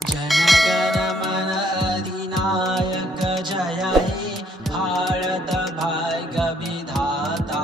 जनगणमन अधिनायक जय हे भारत भाग्य विधाता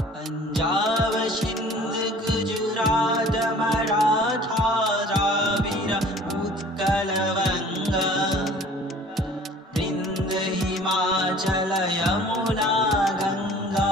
पञ्जाब सिन्ध गुजरात मराठा द्राविड उत्कल वङ्ग वृन्द हिमाचल यमुना गङ्गा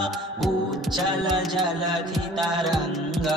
उज्जल जलधि तरङ्ग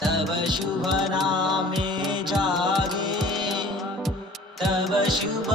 तव शुभ नामे जागे। तव शुभ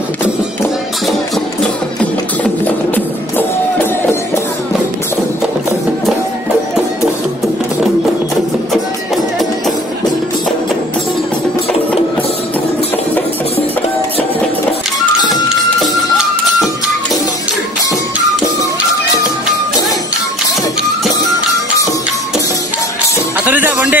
అసలు ఇదే బండి